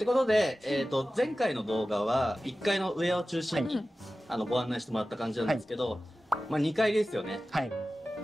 ってことで、えっ、と、前回の動画は、1階の上を中心に、あの、ご案内してもらった感じなんですけど、まあ、2階ですよね。はい。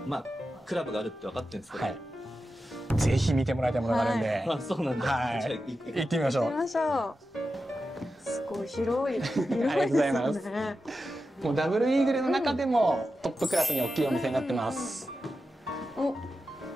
まあ、クラブがあるって分かってるんですけど、はい。ぜひ見てもらいたいものがあるんで、まあ、そうなんだ。はいじゃあ行ってみましょう。行きましょうすごい広い広いですよねありがとうございますもうダブルイーグルの中でもトップクラスに大きいお店になってます。お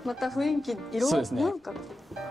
また雰囲気色そうですね。なんか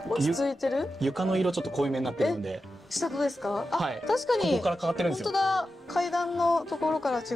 落ち着いてる？床の色ちょっと濃いめになってるんで、下とですか？あ、はい。確かにここから変わってるんですよ。本当だ階段のところから違う。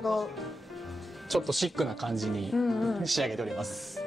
ちょっとシックな感じにうんうん。仕上げております。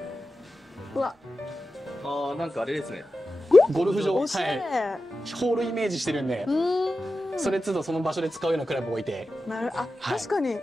うわ。ああ、なんかあれですね。ゴルフ場、はい、ホールイメージしてるんで。それ都度その場所で使うようなクラブを置いて、なるあ、はい。確かに。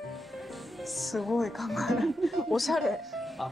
すごい考えおしゃれ。あ、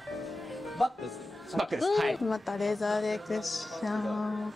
バックですね。バックです。うん。はい。またレザーでクッション。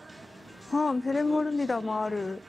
あペレモルミダもある。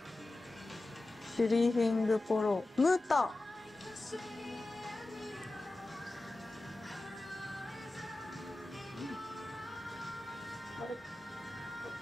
ブリーフィングポロ。ムータ。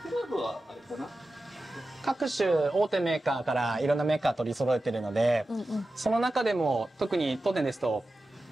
クラブはあれかな？各種大手メーカーからいろんなメーカー取り揃えてるので、うんうん。その中でも特に当店ですと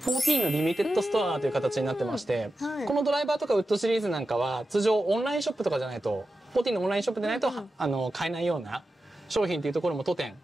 14のリミテッドストアという形になってまして、はい。このドライバーとかウッドシリーズなんかは通常オンラインショップとかじゃないと14のオンラインショップでないと、うん。うんあの買えないような商品というところも当店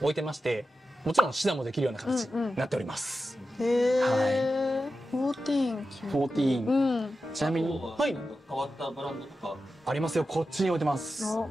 置いてましてもちろん試打もできるような形うんうん。になっております。へえ、14 14、うん。ちなみにははい。変わったブランドとか。ありますよ。こっちに置いてます。お。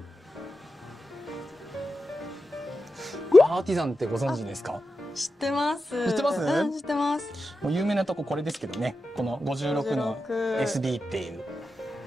アーティザンってご存知ですか？知ってます。知ってます？うん、知ってます。もう有名なとここれですけどね。この56の56 SD っていう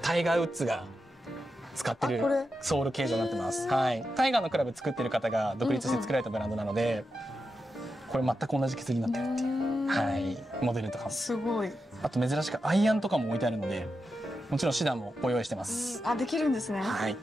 タイガー・ウッズが使ってるソウル形状になってます、はい、タイガーのクラブ作ってる方が独立して作られたブランドなので、これ全く同じ削りになってるっていう、はい、モデルとかも。すごい。あと珍しくアイアンとかも置いてあるのでもちろんシダもご用意してます、あできるんですね。はい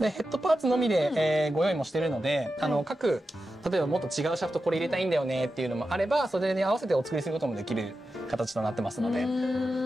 でヘッドパーツのみで、うん。えーご用意もしてるので、あのはい。各例えばもっと違うシャフトこれ入れたいんだよねっていうのもあればそれに合わせてお作りすることもできる形となってますので、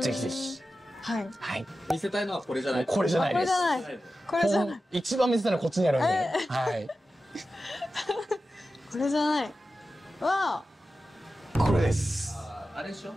ぜひぜひ、はい。はい、見せたいのはこれじゃない？これじゃないです。これじゃない。これじゃない。一番見せたのはこっちにあるんで、えはい、これじゃない。わこれです。あーあれでしょ？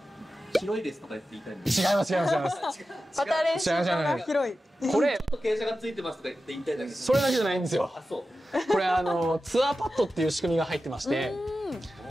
広いですとか言って言いたいんで違います違います違います。違う違う違 広い。これちょっと傾斜がついてますとか言って言いたいだけ。それだけじゃないんですよ。あ、そう。これあのツアーパッドっていう仕組みが入ってまして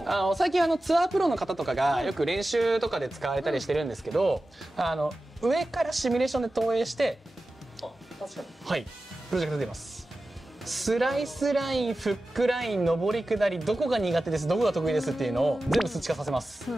うん。あの最近あのツアープロの方とかがよく練習とかで使われたりしてるんですけどあの上からシミュレーションで投影してあ、確かに。はいプロジェクト出ます。スライスラインフックライン上り下りどこが苦手ですどこが得意ですっていうのを全部数値化させます。スク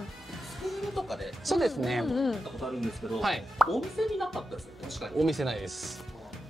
ールとかでそうですね、うんうん行ったことあるんですけど、はいお店になかったですよ。確かに。お店ないです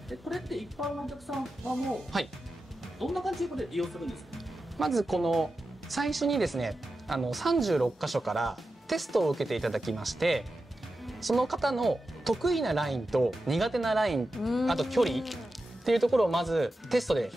でこれって一般のお客さんはもはい、うどんな感じでこれ利用するんですか？まずこの最初にですねあの36箇所からテストを受けていただきましてその方の得意なラインと苦手なラインうんあと距離っていうところをまずテストで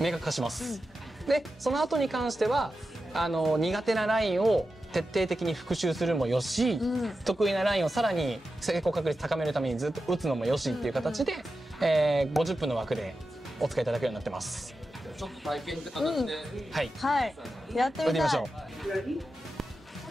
明確化します。でその後に関してはあの苦手なラインを徹底的に復習するもよし、うん。得意なラインをさらに成功確率高めるためにずっと打つのもよしっていう形で、えー50分の枠でお使いいただくようになってます。ちょっと体験って。形で、はい、はい。やって打ってみましょみたい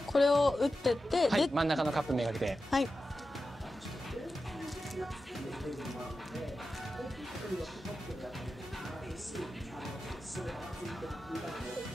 これを打ってってう。はい、で真ん中のカップめがけて。はい。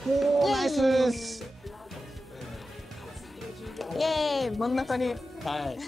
おーナイス真ん中に。はい。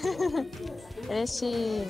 嬉しい。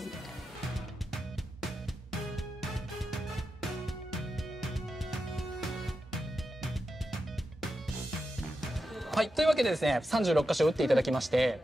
はい、というわけでですね、36箇所打っていただきまして、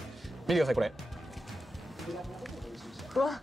見てくださいこれ。うわ。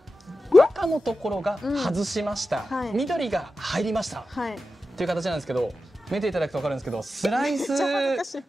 赤のところがうん。外しました、はい。緑が入りました。はい。っていう形なんですけど見ていただくと分かるんですけどスライス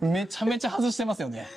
めちゃめちゃ外してますよね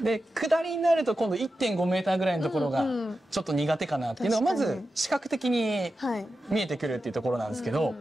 で下りになると今度1.5メーターぐらいのところがちょっと苦手かなっていうのがまず視覚的にはい。見えてくるっていうところなんですけど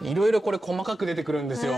うんいろいろこれ細かく出てくるんですよ。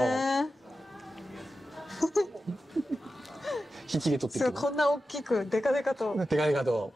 引きで取ってするこんな大きくデカデカと。手がかと。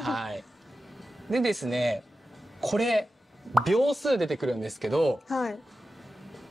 はい。でですねこれ秒数出てくるんですけどはい。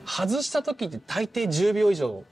外した時って大抵10秒以上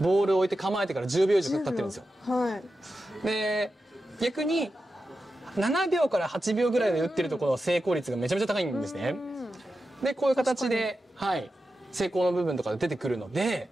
ボールを置いて構えてから10秒以上経ってるんですよ。はい。で逆に7秒から8秒ぐらいで打ってるところは成功率がめちゃめちゃ高いんですね。でこういう形で、はい、成功の部分とかで出てくるので。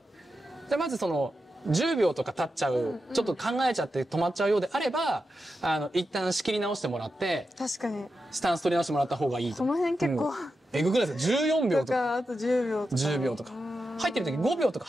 じゃあまずその10秒とか経っちゃう、ちょっと考えちゃって止まっちゃうようであればあの一旦仕切り直してもらって確かに。スタンス取り直してもらった方がいいと。この辺結構、えぐくない。ですか14秒ととかかあと10秒とか。10秒とか。入ってる時5秒とか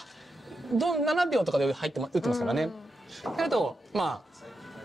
どん7秒とかで入ってま打ってますからね。やるとまあ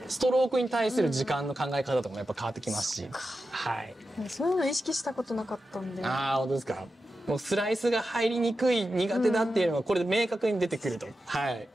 ストロークに対する時間の考え方とかもやっぱ変わってきますし、はい。うんそういうの意識したことなかったんでああ本当ですか。もうスライスが入りにくい苦手だっていうのがこれで明確に出てくると、はい、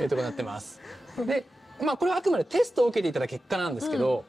いうところになってます。で、まあこれはあくまでテストを受けていただ結果なんですけど、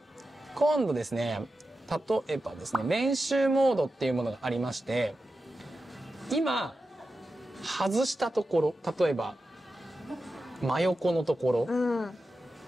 今度ですね、例えばですね練習モードっていうものがありまして、今外したところ、例えば真横のところ、うん。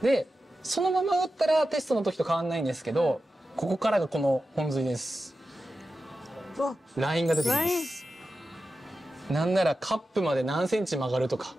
でそのまま打ったらテストの時と変わんないんですけどここからがこの本髄です。ラインが出てきます。なんならカップまで何センチ曲がるとか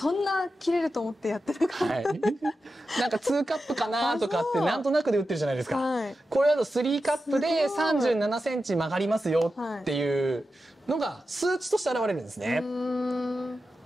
そんな切れると思ってやってなかっはい。なんか2カップかなとかってなんとなくで打ってるじゃないですたか。はい。これだと3カップですごい。37センチ曲がりますよっていうのが数値として現れるんですうね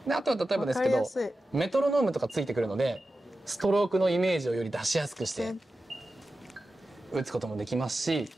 であとは例えばですけどメトロノームとかついてくるのでストロークのイメージをより出しやすくして打つこともできますし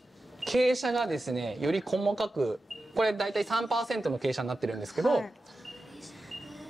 傾斜がですねより細かくこれ大体3%の傾斜になってるんですけど、はい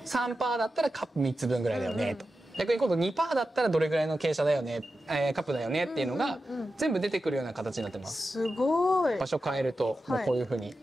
3%だったらカップ3つ分ぐらいだよねと、逆に今度2%だったらどれぐらいの傾斜だよね、えーカップだよねっていうのが全部出てくるような形になってます。すごい。場所変えるともうはいこういうふうに、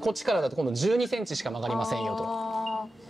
こっちからだと今度1 2センチしか曲がりませんよと。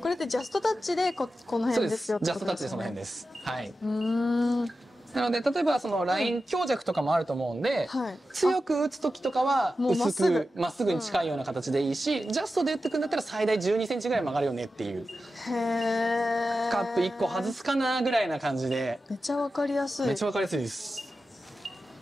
これってジャストタッチでここの辺ですすよってジャストタッチでその辺です。はい。うーんなので例えばそのライン強弱とかもあると思うんで、はい。強く打つ時とかは薄すぐ。くまっすぐに近いような形でいいし、ジャストで打ってくんだったら最大1 2センチぐらい曲がるよねっていう。へえカップ1個外すかなぐらいな感じで。めっちゃわかりやすい。めっちゃ分かりやすいです。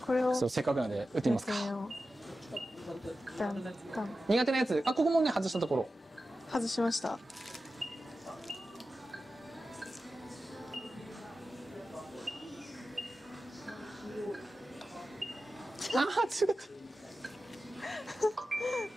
これをそうせっかくなんで打ってみますか。苦手なやつ。あここもね外したところ。外しましたああ違った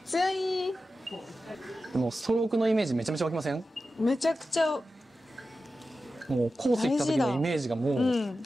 強いでもストロークのイメージめちゃめちゃ湧きません？めちゃくちゃもうコース行った時のイメージがもう、うん。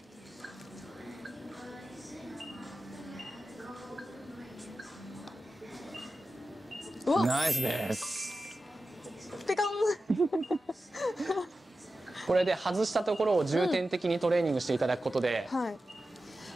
ナイスです。ペカンこれで外したところを重点的にトレーニングしていただくことで、はい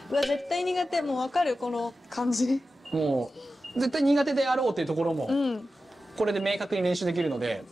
うわ絶対苦手。もうわかるこの感じ。もう絶対苦手であろうっていうところも、うん。これで明確に練習できるので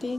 で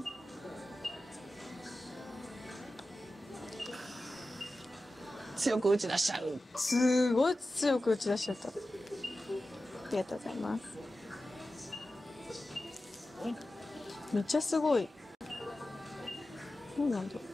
強く打ち出しちゃう。すごい強く打ち出しちゃった。ありがとうございます。めっちゃすごい。そうなんだ今度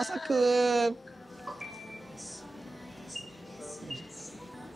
浅く。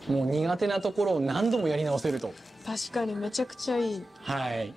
もう苦手なところを何度もやり直せると。確かにめちゃくちゃいい。はい。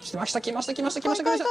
来ました来ました来ました来ました来ました。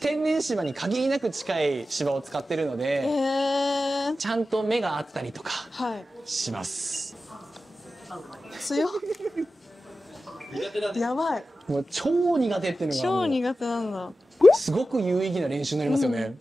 天然芝に限りなく近い芝を使ってるのえでー、ちゃんと目があったりとかはい。します。強っ。苦手だねやばいもう超苦手っていうのが超苦手なんだ。すごく有意義な練習になりますよね、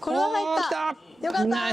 これは入った。よかった。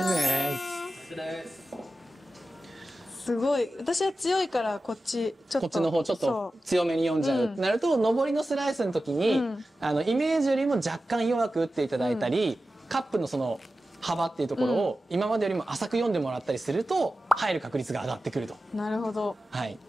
すごい。私は強いからこっちちょっと。こっちの方ちょっと強めに読んじゃう、うん。なると上りのスライスの時に、うん。あのイメージよりも若干弱く打っていただいたり、カップのその幅っていうところを今までよりも浅く読んでもらったりすると入る確率が上がってくると。なるほど。はい、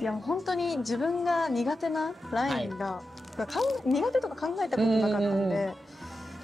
いや本当に自分が苦手なラインが、かん苦手とか考えたことなかったんで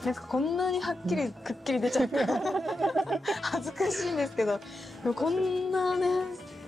なんかこんなにはっきりくっきり出ちゃって 恥ずかしいんですけどこんなね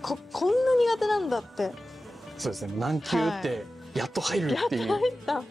ここんな苦手なんだって。そうですね。何球打ってやっと入るっていう、入った。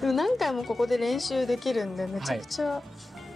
でも何回もここで練習できるんでめちゃくちゃい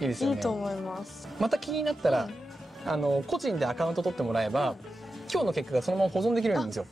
いですよね。いいと思います、また気になったら、あの個人でアカウント取ってもらえば、今日の結果がそのまま保存できるんですよ。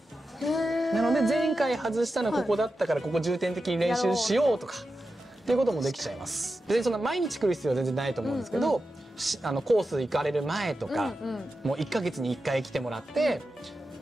なので前回外したのここだったからここ重点的に練習しようとかっていうこともできちゃいます。でそんな毎日来る必要は全然ないと思うんですけど、うんしあのコース行かれる前とか、うんうん。もう1ヶ月に1回来てもらって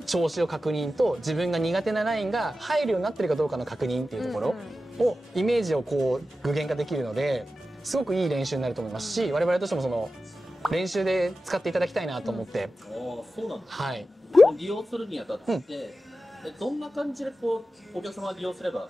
調子を確認と自分が苦手なラインが入るようになってるかどうかの確認っていうところをイメージをこう具現化できるのですごくいい練習になると思いますし我々としてもその練習で使っていただきたいなと思って、ああそうなんだ。はい。利用するにあたって、えどんな感じでこうお客様が利用すれば？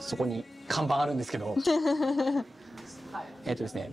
そこに看板あるんですけど。えっとですね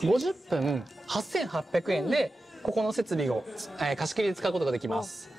50分8800円でここの設備を、えー貸し切りで使うことができます。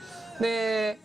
で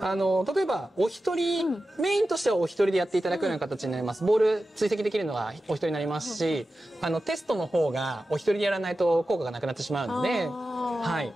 あの例えばお一人、うん。メインとしてはお一人でやっていただくような形になります。ボール追跡できるのはお一人になりますし、あのテストの方がお一人でやらないと効果がなくなってしまうのではい。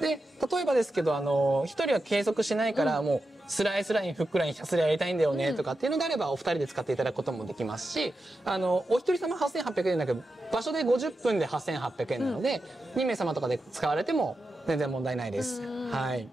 で、例えばですけど、あの、一人は継続しないから、もう、スライスライン、フックラインひたすらやりたいんだよね、うん。とかっていうのであれば、お二人で使っていただくこともできますし、あの、お一人様8800円だけど、場所で50分で8800円なので、2名様とかで使われても全然問題ないです。うん。はい。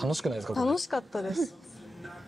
楽しくないですか楽しかったです。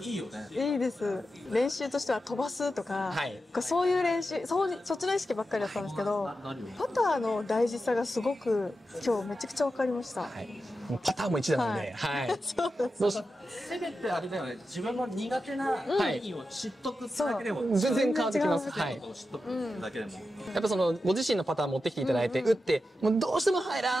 いいよね。いいです。練習としては飛ばすとか、はい。そういう練習そうそっちの意識ばっかりだったんですけどな何を？パターの大事さがすごく今日めちゃくちゃ分かりました、はい。もうパターンも一段なんで、はい。そうです。せめてあれだよね。自分の苦手なラインを知っとくだけでも、全然変わってきます。はい。知っとくだけでも、やっぱそのご自身のパターン持ってきていただいて、うんうん打ってもうどうしても入ら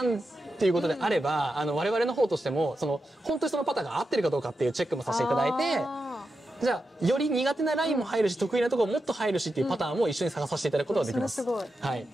んっていうことであれば、あの我々の方としてもその本当にそのパターンが合ってるかどうかっていうチェックもさせていただいてあじゃあより苦手なラインも入るし、得意なところもっと入るしっていうパターンも一緒に探させていただくことができます。はい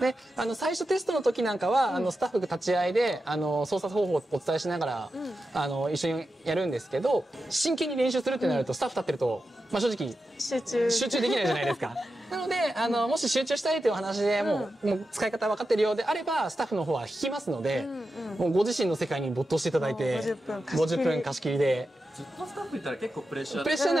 であの最初テストの時なんかは、あのスタッフが立ち会いであの操作方法をお伝えしながら、うん。あの一緒にやるんですけど真剣に練習するってなると、スタッフ立ってると、まあ、正直集中。集中できないじゃないですか。なので、あの、もし集中したいというお話でもう、もう使い方分かってるようであれば、スタッフの方は引きますので、うんうん。もうご自身の世界に没頭していただいて、もう50分貸し切り。50分貸し切りで、ずっとスタッフいたら結構プレッシャープレッシャーにな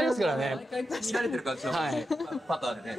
りますからね。毎回見られてる感じの、はいパターンでね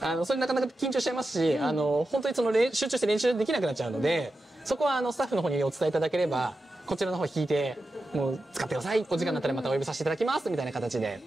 あの、それなかなか緊張しちゃいますし、あの、本当にその練集中して練習できなくなっちゃうので、そこはあの、スタッフの方にお伝えいただければ、こちらの方引いて、もう使ってください。お時間になったらまたお呼びさせていただきます。みたいな形で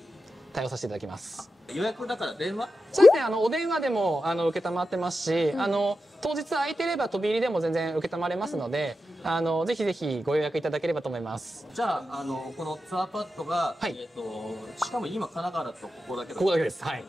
対応させていただきます。予約だから電話？そうですね、あの、お電話でも、あの、受けたまってますし、あの、当日空いてれば飛び入りでも全然受けたまれますので、あの、ぜひぜひご予約いただければと思います。じゃああのこのツアーパッドが、はい。えっとしかも今神奈川だとここだけだここだけです。はい。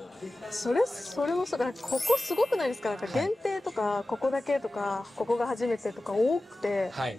それそれもそうだからここすごくないですか？なんか限定とか、ここだけとかここが初めてとか多くてはい。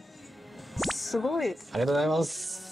すごい。ありがとうございます。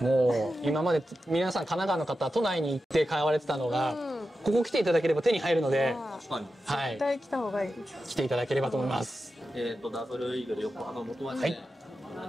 もう、今まで皆さん神奈川の方、都内に行って買われてたのが、うん。ここ来ていただければ手に入るので、まあ確かに。はい。絶対来た方がいい。来ていただければと思います。えっ、とダブルイーグル横浜元町ね、はい。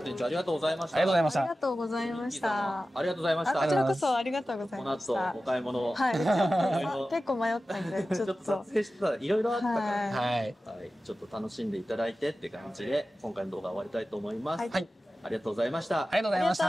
店長ありがとうございました。ありがとうございました。ありが。とうございました。ありがとうございました。あこちらこそありがとうございこのました。後お買い物。はい。結構迷ったんで ちょっと。ちょっと撮影してたらいろいろあったから、はい。はい。はい、ちょっと楽しんでいただいてって感じで今回の動画終わりたいと思います、はいはい。ありがとうございました。ありがとうございました。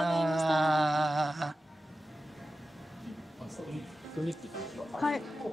はい。こ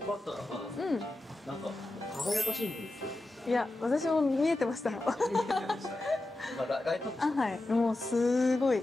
うん。なんか輝かしいんですよ。いや私も見えてました。ま あはい。もうすごい。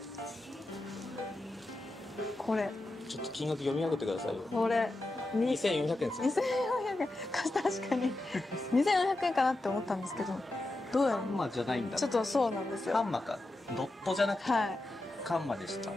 これ。ちょっと金額読み上げてくださいよ。これ。に。2400円ですよ。2400円。確かに。2400円かなって思ったんですけどどうやろカンマじゃないんだ。うちょっとそうなんですよ。カンマかドットじゃなくてはい。カンマでした。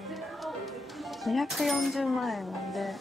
240万円なんで。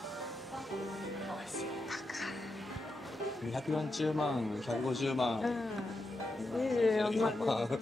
240万150万、うん。24万。まあなんか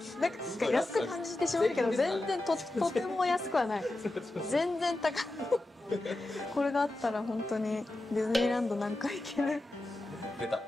安く感じてしまうけど全然と とても安くはない。全然高い。これがあったら本当にディズニーランド何回行ける？出た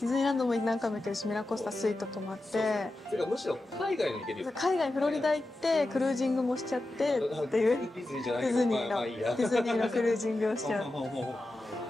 ディズニーランドも何回も行けるしミラコスタスイート泊まって。てかむしろ海外に行けるよ。海外フロリダ行ってクルージングもしちゃってっていう。ディズニーじゃないディズニーの。ディズニーのクルージングをしちゃう。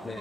ね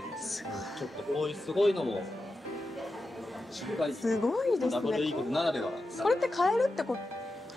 ちょっとこういうすごいのもすごいですね。ならでは。これって買えるってこと？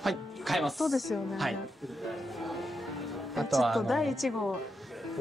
はい。買えます。そうですよね、はい。ちょっと第1号。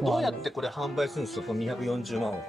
どうやってこれ販売するんですか？この240万を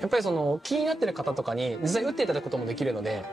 やっぱりその気になってる方とかに実際打っていただくこともできるので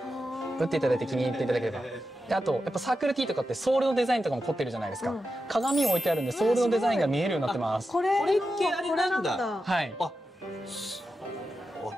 打っていただいて気に入っていただければ。であとやっぱサークル T とかってソールのデザインとかも凝ってるじゃないですか、うん。鏡置いてあるんでソールのデザインが見えるようになってます。これのこれってあれなんだ。はい。あ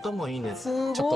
頭いいね。すごい。ちょっ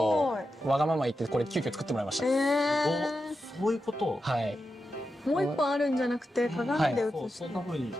とわがまま言ってこれ急遽作ってもらいました。えおそういうこと？はい。ー、もう一本あるんじゃなくて鏡で写して。そんな風に。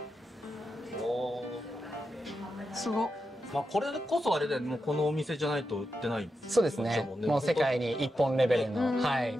おー。すごっまあこれこそあれだよね。もうこのお店じゃないと売ってない。そうですね。もう世界に一本レベルの、うんはい。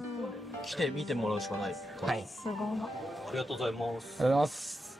来て見てもらうしかない。はい。すごい。ありがとうございます。ありがとうございます